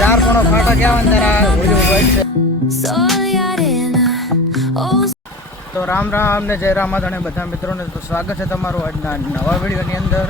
ચાર કોનો ફાટા કેવા અંદર તો રામ રામ ને જય રામ અને બધા મિત્રોને તો સ્વાગત છે તમારું આજના નવા વિડીયોની અંદર.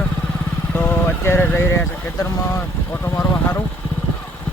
તો અત્યારે જઈ રહ્યા છે ખેતરમાં. ઓટો મારવા સારું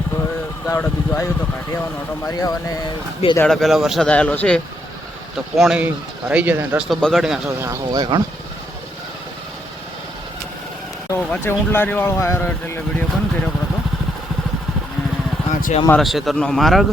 તો ગાવડા બીજું આવ્યું તો કાઢી આવવાનો, ઓટો મારી આવો અને બે દાડા પહેલાં વરસાદ આવેલો છે. તો પોણી ભરાઈ જશે રસ્તો બગાડી નાખો છે આખો હોય ઘણ તો વચ્ચે ઊંટલારી વાળો આવ્યો એટલે વીડિયો બંધ કર્યો પડતો આ છે અમારા ક્ષેત્રનો માર્ગ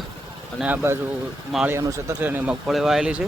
અને આ બાજુ માળિયાનું ક્ષેત્ર છે અને મગફળી વાયેલી છે.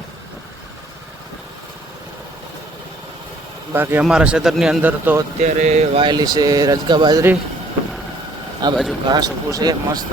બાકી અમારા ક્ષેત્રની અંદર તો અત્યારે વાયેલી છે રજગા બાજરી. આ બાજુ ઘાસ ઊભું છે, મસ્ત.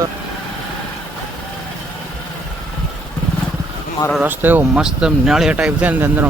અમારો રસ્તો એવો મસ્ત નાળિયા ટાઈપ છે ને અંદર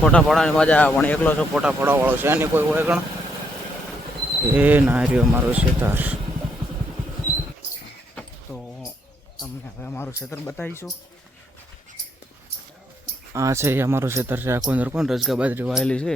ફોટા પાડવાની મજા આવે, પણ એકલો છો ફોટા પાડવાવાળો છે એની કોઈ કણ એ ના રહ્યો અમારો ખેતર તો તમને હવે અમારું શેતર બતાવીશું. આ છે એ અમારું શેતર છે. આખું અંદર કોણ રજગા બાજરી વાયેલી છે?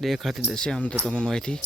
દેખાતી જશે આમ તો તમને અહીંથી.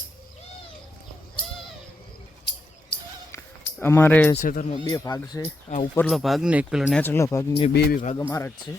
અમારે ક્ષેત્રમાં બે ભાગ છે. આ ઉપરલો ભાગ ને એક પેલો નેચરલો ભાગ ને બે બે ભાગ અમારા જ છે.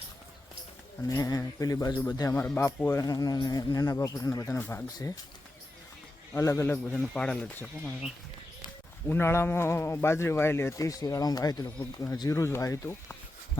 અને પેલી બાજુ બધા અમારા બાપુ અને નાના બાપુ એના બધાના ભાગ છે. અલગ અલગ બધાને પાડેલ જ છે પણ ઉનાળામાં બાજરી વાયેલી હતી, શિયાળામાં વાય હતી લગભગ જીરું જ વાવ્યું હતું.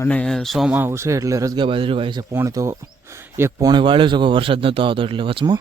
અને સોમાં આવશે એટલે રજગા બાજરી વાય છે. પોણે તો એક પોણે વાળ્યું છે, કોઈ વરસાદ નહોતો આવતો એટલે વચમાં.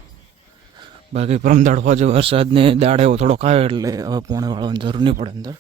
બાકી પરમદાડ હોજે વરસાદને દાડે એવો થોડોક આવ્યો એટલે હવે પોણે વાળવાની જરૂર નહીં પડે અંદર.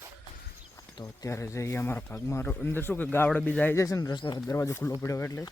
તો અત્યારે જઈએ અમારા ભાગમાં. અંદર શું કે ગાવડા બીજા આવી જાય છે ને, રસ્તા દરવાજો ખુલ્લો પડ્યો એટલે.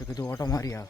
તો કીધું ઓટો મારી આવ.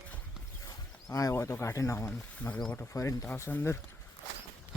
હા એવો તો કાઢી નાખવાનું. મારે ઓટો ફરીને તો આવશે અંદર.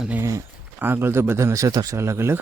અને આગળ તો બધાના ખેતર છે અલગ અલગ.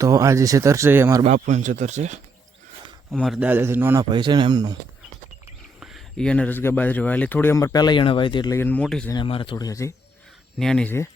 તો આ જે ખેતર છે એ અમારા બાપુનું ખેતર છે. અમારા દાદાથી નાના ભાઈ છે ને એમનું. એને રસગા બાજરી વાયેલી. થોડી અમારે પહેલાં એને વાવી એટલે એને મોટી છે ને અમારે થોડી હજી. નાની છે.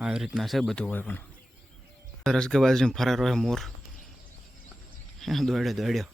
આવી રીતના છે બધું હોય પણ. રસગા બાજરી ફરાર હોય મોર. દોડ્યો દોડ્યો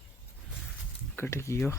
કટી ગયો.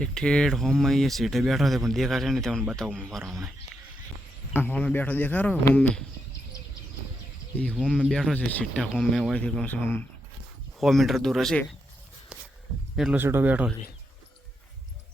એક ઠેઠ હોમમાં એ સીટે બેઠો છે પણ દેખાશે ને તમને બતાવું મારો હમણાં. આ હોમે બેઠો દેખાડો? હોમે. એ હોમે બેઠો છે સીટા હોમે હોયથી કમસે કમ સો મીટર દૂર હશે. એટલો સીટો બેઠો છે.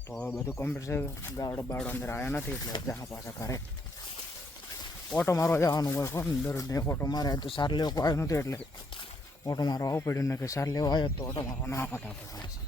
તો હવે બધું કમ્પ્લીટ છે ગાડો બાડો અંદર આવ્યા નથી એટલે જહા પાછા કરે ઓટો મારવા જવાનું હોય કોણ દરરોજ ઓટો મારે તો સાર લેવો આવ્યો નથી એટલે ઓટો મારો આવો પડ્યું ને કે સાર લેવો આવ્યો તો ઓટો મારો ના ફટાફટ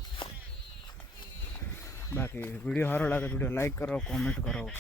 બાકી વીડિયો સારો લાગે વીડિયો લાઈક કરો કોમેન્ટ કરો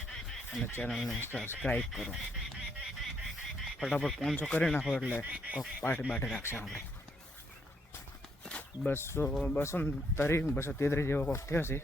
અને ચેનલને સબસ્ક્રાઈબ કરો. ફટાફટ પાંચસો કરી નાખો એટલે કોઈક પાર્ટી બાટી રાખશે આપણે. બસો બસો તરી બસો તેત્રીસ જેવો કોઈક થયો છે.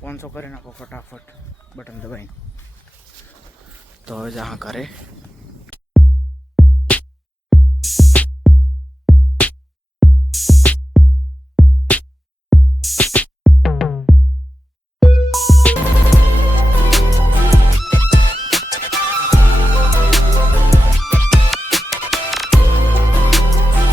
પાંચસો કરી નાખો ફટાફટ બટન દબાઈને. તો હવે જहाँ કરે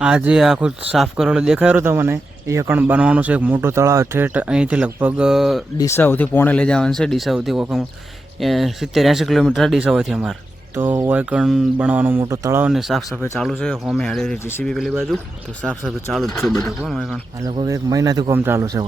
આજે આખું સાફ કરેલું દેખાયું તો મને એ કણ બનવાનું છે એક મોટો તળાવ. ઠેઠ અહીંથી લગભગ ડીસાઉથી પોણે લઈ જવાનું છે. ડીસાઉથી કોકમ સિત્તેર એંસી કિલોમીટર ડીસાઉથી અમારે. તો ઓય કણ બનાવવાનું મોટો તળાવ ને સાફ સફાઈ ચાલુ છે. હોમે હાડેરી જીસીબી પેલી બાજુ. તો સાફ સફાઈ ચાલુ જ છે બધું કોણ હોય કણ. આ લોકો એક મહિનાથી કોમ ચાલુ છે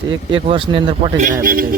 તો એક એક વર્ષની અંદર પટી જાય બધું.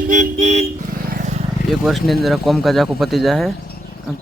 એક વર્ષની અંદર કોમકાજ આખું પતી જાય.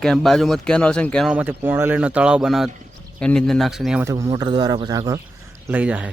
કે બાજુમાં કેનાલ છે ને કેનલમાંથી પોણા લઈને તળાવ બનાવે એની અંદર નાખશે ને એમાંથી મોટર દ્વારા પછી આગળ લઈ જાય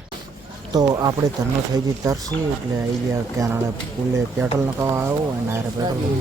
તો આપણે ધંધો થઈ ગઈ તરસી એટલે આવી ગયા કેનાલે પુલે પેટ્રોલ નખાવા આવ્યો અને હારે પેટ્રોલ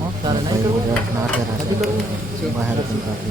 નાખે બહાર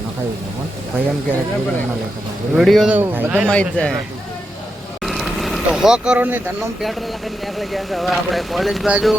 નખાયું પણ ભાઈ એમ કે વીડિયો તો બધામાં જ જાય. તો સો કરોડની ધંધો પેટ્રોલ નાખીને નીકળી ગયા છે. હવે આપણે કોલેજ બાજુ.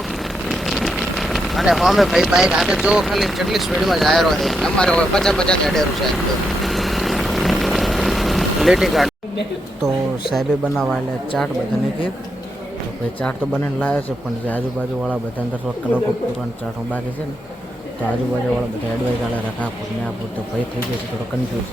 અને અમે ભાઈ બાઈક આગળ જો ખાલી કેટલી સ્પીડમાં જાય રહ્યો છે. અમારે હવે પચાસ પચાસ હેડેરું છે. તો સાહેબે બનાવાયેલા ચાટ બધાને કે. તો ભાઈ ચાટ તો બનીને લાવ્યો છે પણ જે આજુબાજુવાળા બધા અંદર કલર પૂરવાનું ચાટ બાકી છે ને તો આજુબાજુવાળા બધા એડવાઇસ આલે રાખા આપું ને આપું તો ભાઈ થઈ જશે થોડો કન્ફ્યુઝ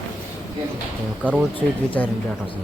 તો કરવું જ છે જ વિચારીને બેઠો છે.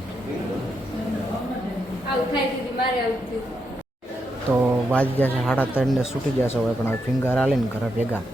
તો વાજી જશે સાડા ત્રણને છૂટી જશે હવે પણ હવે ફિંગર આલીને ઘરે ભેગા.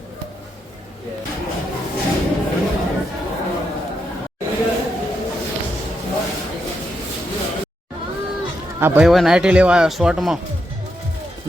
આ ભાઈ હોય નાઇટી લેવા આવ્યો શોર્ટમાં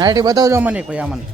નાઇટી બતાવજો મને ભાઈ આ મને.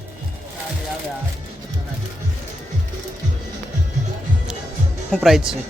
શું પ્રાઇસ છે?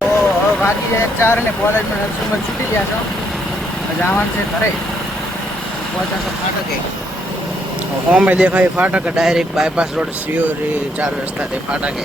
તો વાગી જાય ચાર ને કોલેજમાં નર્સિંગમાં છૂટી ગયા છો. જવાનું છે ઘરે. પહોંચાશો ફાટકે. હોમે દેખાય ફાટક ડાયરેક્ટ બાયપાસ રોડ સિયોરી ચાર રસ્તાથી ફાટકે.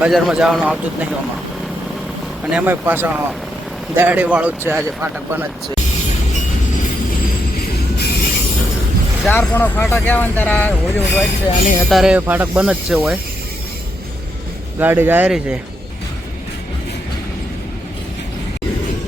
બજારમાં જવાનું આવતું જ નહીં આમાં અને એમાં પાછા દાડી વાળું જ છે, આજે ફાટક બંધ જ છે. ચાર પણ ફાટક આવે ને ત્યારે હોજો હોય છે અને અત્યારે ફાટક બંધ જ છે હોય. ગાડી ગાયરી છે.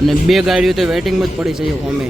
અને બે ગાડીઓ તો વેટિંગમાં જ પડી છે હોમે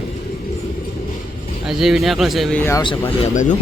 આ જેવી નીકળશે એવી આવશે પાછી આ બાજુ.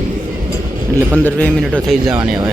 એટલે પંદર વીસ મિનિટો થઈ જવાની હવે.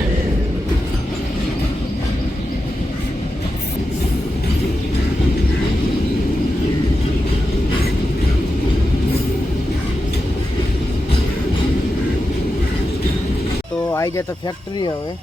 તો તો ફેક્ટરી હવે.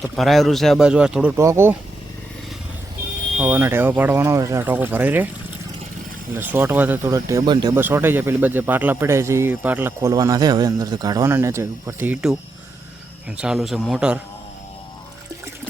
તો ભરાયેલું છે આ બાજુ આ થોડું ટોકું. હવાના ટેવો પાડવાનો હોય એટલે ટોકો ભરાઈ રહે. એટલે શોર્ટવા તો થોડો ટેબલ ટેબલ શોર્ટાઈ જાય. પેલી બધા પાટલા પડ્યા છે, એ પાટલા ખોલવાના છે હવે અંદરથી કાઢવાના ને છે ઉપરથી હીટું અને ચાલુ છે મોટર.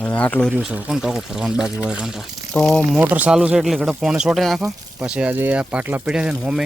હવે આટલું રહ્યું છે કોણ ટોકો ભરવાનું બાકી હોય પણ તો. મોટર ચાલુ છે એટલે ઘડે પોણે સોટે નાખો. પછી આજે આ પાટલા પડ્યા છે ને હોમે,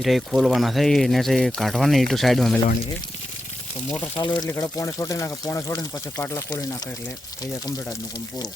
એ ખોલવાના છે એને છે કાઢવાની, ઈટું સાઈડમાં મેળવાની છે. તો મોટર ચાલુ એટલે ઘડે પોણે સોટે નાખે પોણે સોટે ને પછી પાટલા ખોલી નાખે એટલે થઈ જાય કમ્પ્લીટ આજનું કામ પૂરું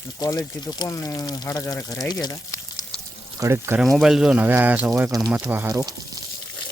અને કોલેજથી તો કોણ સાડા ચારે ઘરે આવી ગયા હતા ઘડીક ઘરે મોબાઈલ જો ને હવે આવ્યા છે હોય પણ મથવા સારું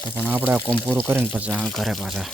તો પણ આપણે આ કામ પૂરું કરીને પછી ઘરે પાછા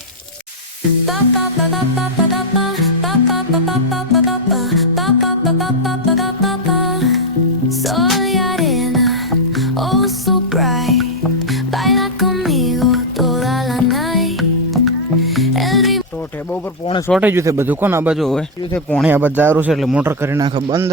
પોણે સોટે જ છે બધું. કોને આ બાજુ હોય શું છે પોણે આ બાજુ દારૂ છે એટલે મોટર કરી નાખે બંધ.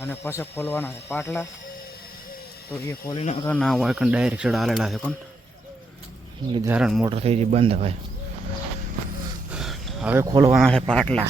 અને પછી ખોલવાના છે પાટલા. તો એ ખોલી નાખે, ના હોય પણ ડાયરેક્ટ ચડ આલેલા છે કોણ? ધારણ મોટર થઈ ગઈ બંધ ભાઈ. હવે ખોલવાના છે પાટલા.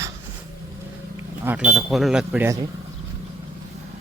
આટલા તો ખોલેલા જ પડ્યા છે.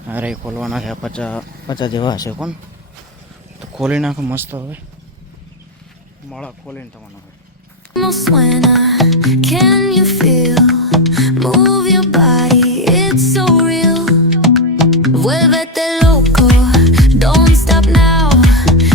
અરે, ખોલવાના છે પચાસ પચાસ જેવા હશે કોણ? તો ખોલી નાખો મસ્ત હવે. માળા ખોલીને તમને હવે suena. Can you feel? Move your body, it's so real. Vuélvete loco, don't stop now.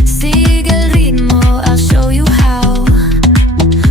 Sigue el ritmo, I'll show you how.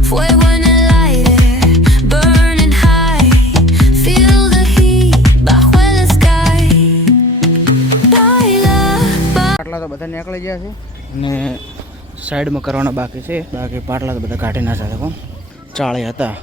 Fuego en el aire, burning high. Feel the heat bajo el sky. Baila, ba- પાટલા તો બધા નીકળી ગયા છે અને સાઈડમાં કરવાના બાકી છે. બાકી પાટલા તો બધા કાઢી નાખ્યા છે ચાળે હતા.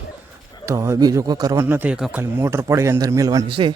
તો હવે બીજું કોઈ કરવાનું નથી ખાલી મોટર પડી અંદર મેળવાની છે.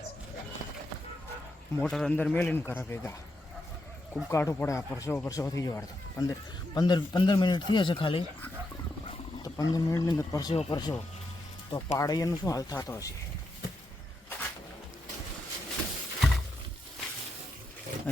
મોટર અંદર મેલીને કરે ભેગા ખૂબ કાઢવું પડે, આ પરસો પરસો થઈ જવા પંદર પંદર પંદર મિનિટ થઈ હશે ખાલી. તો પંદર મિનિટની અંદર પરસેવો પરસો. તો પાડે શું હાલ થતો હશે?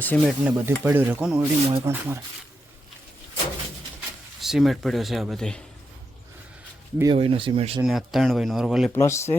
સિમેન્ટને બધું પડ્યું રહે કોણ ઓડી મોય પણ મારે? સિમેન્ટ પડ્યો છે આ બધે. બે વયનો સિમેન્ટ છે ને આ ત્રણ વયનો. અરવલ્લી પ્લસ છે,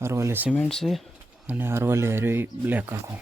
અરવલ્લી સિમેન્ટ છે અને અરવલ્લી હરી બ્લેક આખો.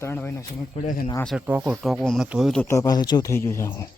ત્રણ વયના સિમેન્ટ પડ્યા છે ને આ છે ટોકો. ટોકો હમણાં ધોયું તો તોય પાસે જેવું થઈ ગયું છે આખું.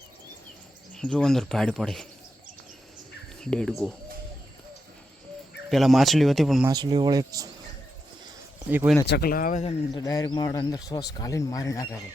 જો અંદર ભાડ પડે. દેડકો પેલા માછલી હતી પણ માછલી વળે એક કોઈને ચકલા આવે છે ને તો ડાયરેક્ટ મારા અંદર સોસ કાલીને મારી નાખે છે.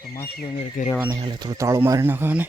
તો માછલી અંદર કે રહેવાના હાલે, થોડું તાળું મારી નાખે